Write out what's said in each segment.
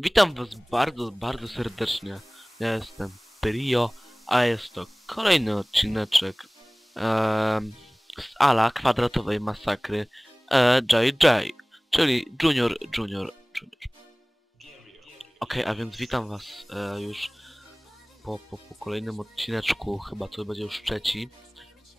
Witam was bardzo, bardzo serdecznie. Ja jestem Perio, a jest to kolejny odcineczek em, z ala kwadratowej masakry e, JJ, czyli Junior, Junior, Junior. Okej, a więc witam was e, już po, po, po kolejnym odcineczku, chyba to będzie już trzeci,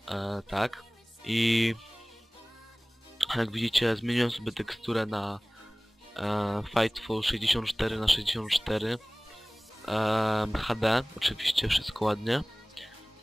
e, tak. I jak widzicie zmieniłem sobie teksturę na e, Fightful 64 na 64 e, HD, oczywiście wszystko ładnie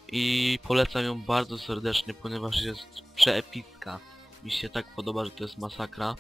i polecam ją bardzo serdecznie, ponieważ jest przeepicka. Mi się tak podoba, że to jest masakra.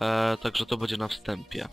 E, także to będzie na wstępie.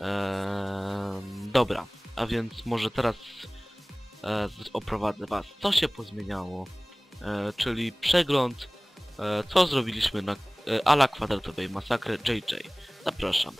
E, dobra, a więc może teraz e, oprowadzę was, co się pozmieniało, e, czyli przegląd, e, co zrobiliśmy na ala kwadratowej masakry JJ. Zapraszam.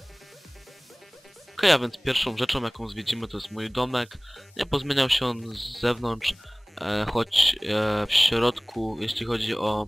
Okej, a więc pierwszą rzeczą jaką zwiedzimy to jest mój domek. Nie pozmieniał się on z zewnątrz, e, choć e, w środku, jeśli chodzi o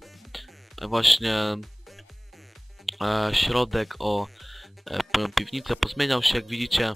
e, właśnie e, środek, o e, moją piwnicę, pozmieniał się jak widzicie.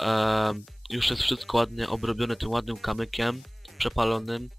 E, już jest wszystko ładnie obrobione tym ładnym kamykiem przepalonym.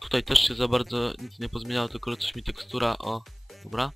Tutaj też się za bardzo nic nie pozmieniało, tylko coś mi tekstura, o, dobra.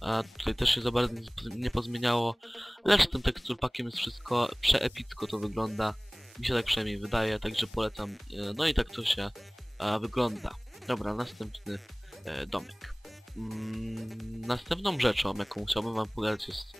A tutaj też się za bardzo nie pozmieniało, lecz z tym teksturpakiem jest wszystko przeepicko to wygląda. Mi się tak przynajmniej wydaje, także polecam. E, No i tak to się e, wygląda. Dobra, następny e, domek. Mm, następną rzeczą, jaką chciałbym wam pokazać jest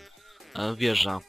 e, wieża.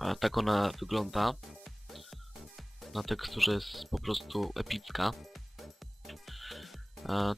E, tak ona wygląda. Na teksturze jest po prostu epicka.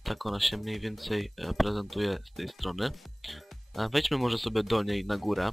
Tak ona się mniej więcej e, prezentuje z tej strony. Wejdźmy może sobie do niej na górę.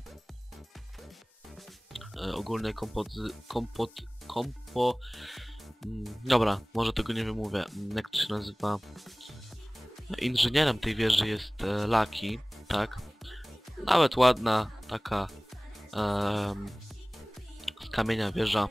E, ogólnej kompozy... kompot... kompo... Mm, Dobra, może tego nie wymówię. Mm, Jak to się nazywa? Inżynierem tej wieży jest e, Lucky, tak? Nawet ładna, taka z kamienia wieża.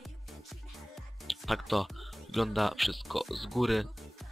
Tak to wygląda wszystko z góry.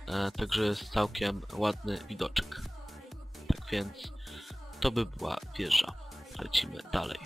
E, także jest całkiem ładny widoczek. Tak więc to by była wieża. Lecimy dalej.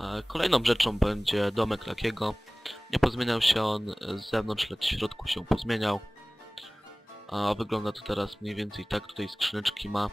E, kolejną rzeczą będzie domek Lakiego. Nie pozmieniał się on z zewnątrz, lecz w środku się pozmieniał. A wygląda to teraz mniej więcej tak. Tutaj skrzyneczki ma.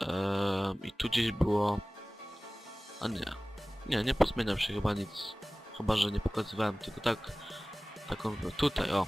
E, I tu gdzieś było... A nie. Nie, nie pozmieniał się chyba nic. Chyba, że nie pokazywałem, tylko tak... Taką... Tutaj, o.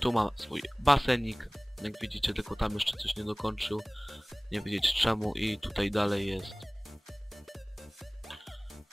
Tu ma swój basenik, jak widzicie, tylko tam jeszcze coś nie dokończył, nie wiedzieć czemu i tutaj dalej jest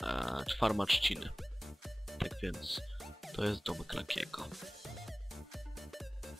e, farma trzciny. Tak więc to jest domek Lakiego.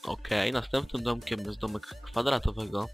Okej, następnym domkiem jest domek kwadratowego.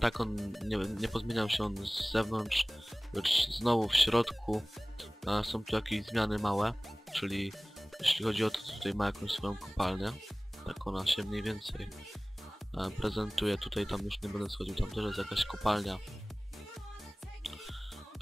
Tak on nie, nie pozmieniał się on z zewnątrz, lecz znowu w środku e, są tu jakieś zmiany małe, czyli jeśli chodzi o to, tutaj ma jakąś swoją kopalnię. Tak ona się mniej więcej e, prezentuje. Tutaj tam już nie będę schodził, tam też jest jakaś kopalnia.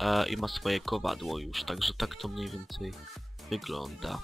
E, I ma swoje kowadło już, także tak to mniej więcej wygląda.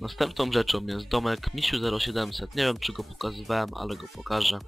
Następną rzeczą jest domek Misiu 0700. Nie wiem czy go pokazywałem, ale go pokażę.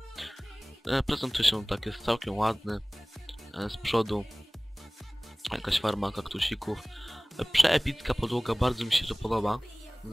E, prezentuje się tak, jest całkiem ładny. Z przodu jakaś farma kaktusików. Przeepicka podłoga, bardzo mi się to podoba.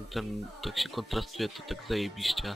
Ten tak się kontrastuje to tak zajebiście.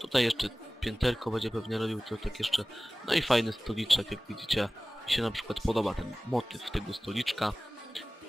Tutaj jeszcze pięterko będzie pewnie robił to tak jeszcze. No i fajny stoliczek, jak widzicie. Mi się na przykład podoba ten motyw tego stoliczka.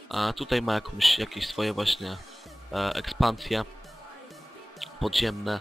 A tutaj ma jakąś, jakieś swoje właśnie e, ekspansje podziemne.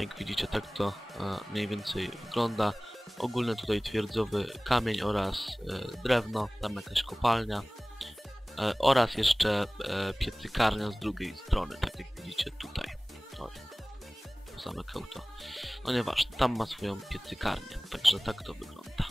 Jak widzicie tak to e, mniej więcej wygląda. Ogólny tutaj twierdzowy kamień oraz e, drewno, tam jakaś kopalnia. E, oraz jeszcze e, piecykarnia z drugiej strony, tak jak widzicie tutaj. Zamykał to. No nieważne, tam ma swoją piecykarnię, także tak to wygląda.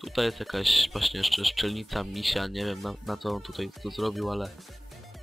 Tutaj jest jakaś właśnie jeszcze szczelnica misia, nie wiem na, na co on tutaj to zrobił, ale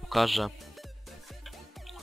pokażę.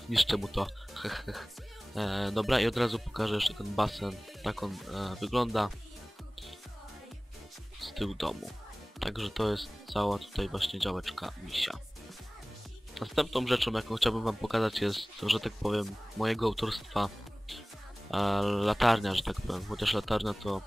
Zniszczę mu to, heh, E, dobra, i od razu pokażę jeszcze ten basen, tak on e, wygląda z tyłu domu. Także to jest cała tutaj właśnie działeczka misia. Następną rzeczą, jaką chciałbym wam pokazać jest, że tak powiem, mojego autorstwa e, latarnia, że tak powiem. Chociaż latarnia to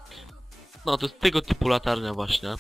No to jest tego typu latarnia właśnie.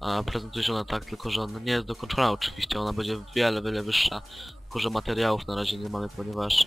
A prezentuje się ona tak, tylko że ona nie jest dokończona oczywiście, ona będzie wiele, wiele wyższa. Tylko że materiałów na razie nie mamy, ponieważ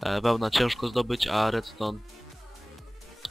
e, wełna ciężko zdobyć, a redstone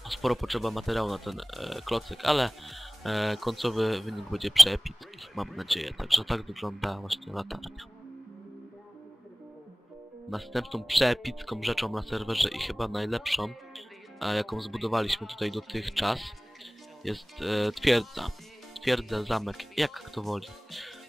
sporo potrzeba materiału na ten e, klocek, ale e, końcowy wynik będzie przeepicki, mam nadzieję. Także tak wygląda właśnie latarnia. Następną przeepicką rzeczą na serwerze i chyba najlepszą, a jaką zbudowaliśmy tutaj dotychczas, jest e, twierdza. Twierdza, zamek, jak kto woli.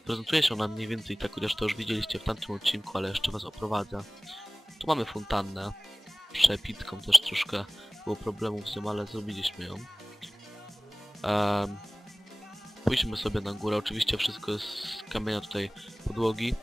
Prezentuje się ona mniej więcej tak, chociaż to już widzieliście w tamtym odcinku, ale jeszcze was oprowadzę. Tu mamy fontannę, przepicką też troszkę było problemów z nią, ale zrobiliśmy ją. Um, pójdźmy sobie na górę, oczywiście wszystko jest z kamienia tutaj podłogi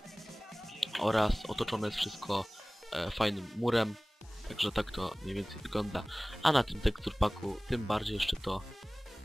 oraz otoczone jest wszystko e, fajnym murem, także tak to mniej więcej wygląda. A na tym teksturpaku tym bardziej jeszcze to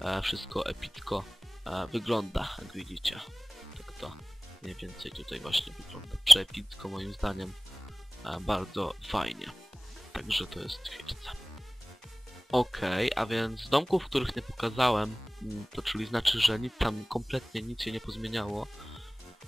e, wszystko epicko e, wygląda, jak widzicie. Tak to mniej więcej tutaj właśnie wygląda przeepicko moim zdaniem. E, bardzo fajnie. Także to jest twierdza. Okej, a więc domków, których nie pokazałem, mm, to czyli znaczy, że nic tam kompletnie nic się nie pozmieniało.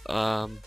Um,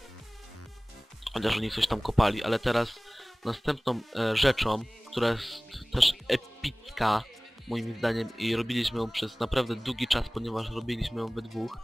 chociaż oni coś tam kopali, ale teraz następną e, rzeczą, która jest też epicka moim zdaniem i robiliśmy ją przez naprawdę długi czas, ponieważ robiliśmy ją we dwóch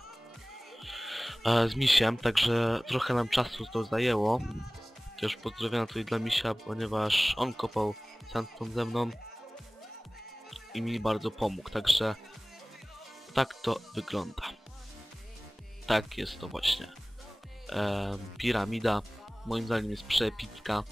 e, z misiem, także trochę nam czasu to zajęło. Też pozdrowienia tutaj dla misia, ponieważ on kopał sandstone ze mną i mi bardzo pomógł, także tak to wygląda. Tak jest to właśnie. Em, piramida moim zdaniem jest przeepicka.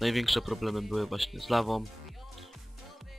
Największe problemy były właśnie z lawą.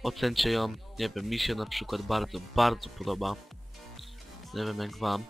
Ocencie ją, nie wiem, mi się na przykład bardzo, bardzo podoba. Nie wiem jak wam.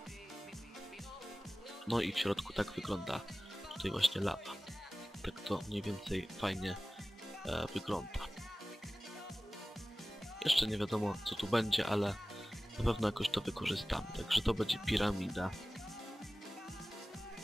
No i w środku tak wygląda tutaj właśnie lawa. Tak to mniej więcej fajnie e, wygląda. Jeszcze nie wiadomo co tu będzie, ale na pewno jakoś to wykorzystamy. Także to będzie piramida.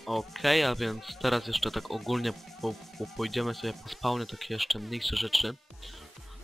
Okej, a więc teraz jeszcze tak ogólnie po, po, pójdziemy sobie po spawnie takie jeszcze mniejsze rzeczy.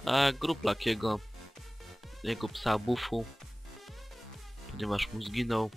E, grób Lakiego, jego psa Bufu, ponieważ mu zginął,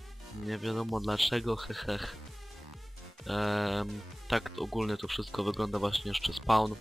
nie wiadomo dlaczego, hehech. Ehm, tak ogólnie to wszystko wygląda właśnie jeszcze spawn.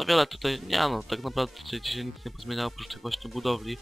Za wiele tutaj, nie no, tak naprawdę tutaj się nic nie pozmieniało oprócz tych właśnie budowli,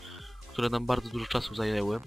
które nam bardzo dużo czasu zajęły.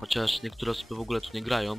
Chociaż niektóre osoby w ogóle tu nie grają,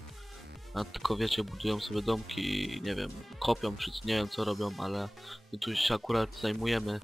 a tylko wiecie, budują sobie domki i nie wiem, kopią czy nie wiem co robią, ale my tu się akurat zajmujemy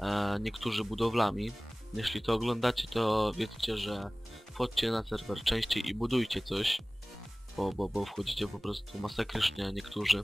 e, niektórzy budowlami. Jeśli to oglądacie, to wiecie, że wchodźcie na serwer częściej i budujcie coś, bo, bo, bo wchodzicie po prostu masakrycznie niektórzy.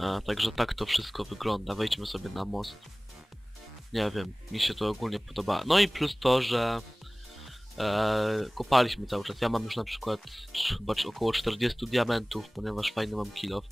E, także tak to wszystko wygląda. Wejdźmy sobie na most. Nie wiem, mi się to ogólnie podoba. No i plus to, że e, kopaliśmy cały czas. Ja mam już na przykład chyba około 40 diamentów, ponieważ fajny mam kilof.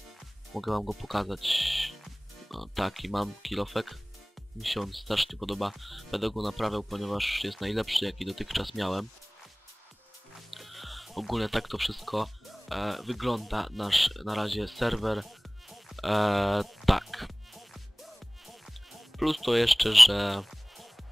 Mogę wam go pokazać. No, taki mam kilofek. Mi się on strasznie podoba. Będę go naprawiał, ponieważ jest najlepszy jaki dotychczas miałem. Ogólnie tak to wszystko e, wygląda nasz na razie serwer. E, tak. Plus to jeszcze, że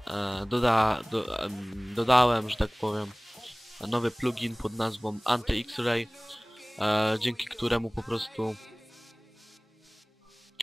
e, doda, do, em, dodałem, że tak powiem, nowy plugin pod nazwą Anti-X-Ray, e, dzięki któremu po prostu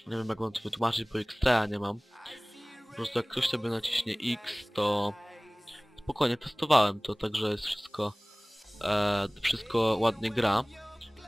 nie wiem jak mam to wytłumaczyć, bo X-Raya nie mam. Po prostu jak ktoś sobie naciśnie X, to spokojnie testowałem to, także jest wszystko e, wszystko ładnie gra.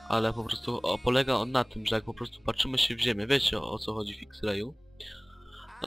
Ale po prostu o, polega on na tym, że jak po prostu patrzymy się w ziemię, wiecie o, o co chodzi w X-Rayu,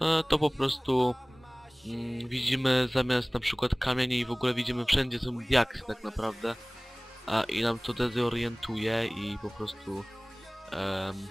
e, to po prostu mm, widzimy zamiast na przykład kamieni i w ogóle widzimy wszędzie są diaksy tak naprawdę. A, I nam to dezorientuje i po prostu em,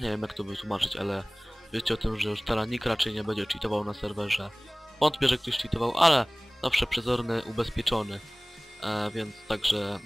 nie wiem jak to wytłumaczyć, ale wiecie o tym, że już teraz nikt raczej nie będzie cheatował na serwerze. Wątpię, że ktoś cheatował, ale zawsze przezorny, ubezpieczony. E, więc także,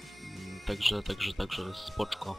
także, także, także jest spoczko.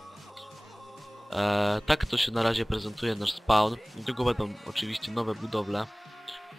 E, tak to się na razie prezentuje nasz spawn. Niedługo będą oczywiście nowe budowle.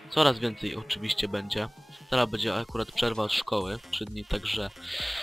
Coraz więcej oczywiście będzie. Teraz będzie akurat przerwa od szkoły, 3 dni, także...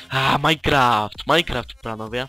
A, Minecraft! Minecraft, panowie!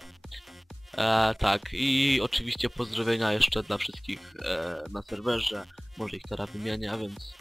E, tak, i oczywiście pozdrowienia jeszcze dla wszystkich e, na serwerze. Może ich teraz wymienię, więc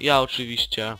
Ja oczywiście...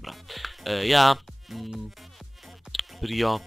Dobra. E, ja... Mm, Brio,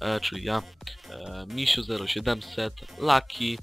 e, czyli ja, e, Misiu 0700, Lucky,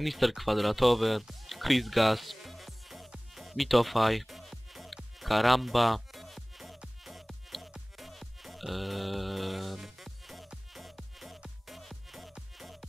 Mister Kwadratowy, Chris Gas, Mitofy, Karamba,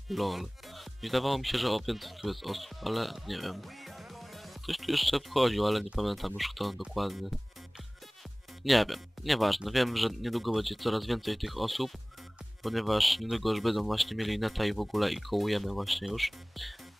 LOL. Nie dawało mi się, że o więcej tu jest osób, ale nie wiem. Ktoś tu jeszcze wchodził, ale nie pamiętam już kto dokładnie. Nie wiem, nieważne. Wiem, że niedługo będzie coraz więcej tych osób, ponieważ niedługo już będą właśnie mieli neta i w ogóle i kołujemy właśnie już.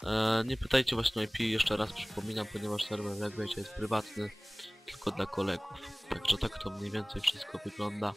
E, nie pytajcie właśnie o IP, jeszcze raz przypominam, ponieważ serwer jak wiecie jest prywatny, tylko dla kolegów. Także tak to mniej więcej wszystko wygląda.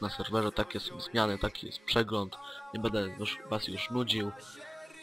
Na serwerze takie są zmiany, taki jest przegląd. Nie będę już was już nudził,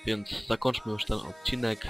więc zakończmy już ten odcinek.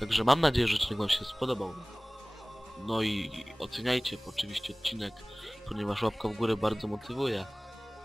Także mam nadzieję, że odcinek wam się spodobał. No i oceniajcie oczywiście odcinek, ponieważ łapka w górę bardzo motywuje.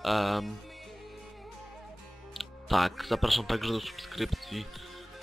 Em, tak, zapraszam także do subskrypcji.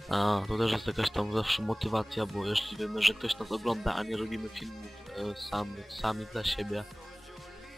A, to też jest jakaś tam zawsze motywacja, bo jeśli wiemy, że ktoś nas ogląda, a nie robimy filmów e, sami, sami dla siebie.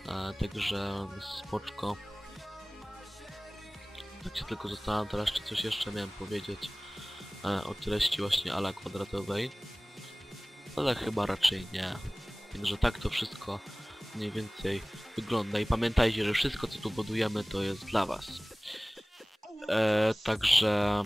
E, także spoczko. Tak się tylko zastanawiam teraz, czy coś jeszcze miałem powiedzieć e, o treści właśnie ala kwadratowej. Ale chyba raczej nie. Także tak to wszystko mniej więcej wygląda i pamiętajcie, że wszystko co tu budujemy to jest dla was. E, także,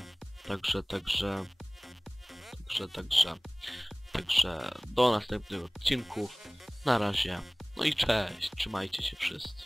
także, także, także, także, także do następnych odcinków. Na razie. No i cześć, trzymajcie się wszyscy.